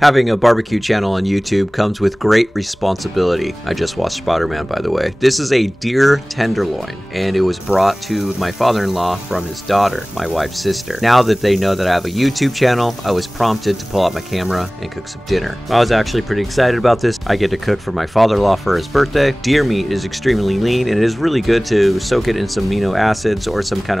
Having a barbecue channel on YouTube comes with great responsibility. I just watched Spider-Man, by the way. This is a deer tenderloin, and it was brought to my father-in-law from his daughter, my wife's sister. Now that they know that I have a YouTube channel, I was prompted to pull out my camera and cook some dinner. I was actually pretty excited about this. I get to cook for my father-in-law for his birthday. Deer meat is extremely lean, and it is really good to soak it in some amino acids or some kind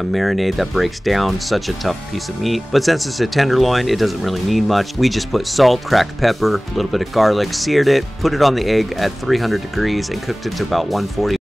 of marinade that breaks down such a tough piece of meat. But since it's a tenderloin, it doesn't really need much. We just put salt, cracked pepper, a little bit of garlic, seared it, put it on the egg at 300 degrees, and cooked it to about 140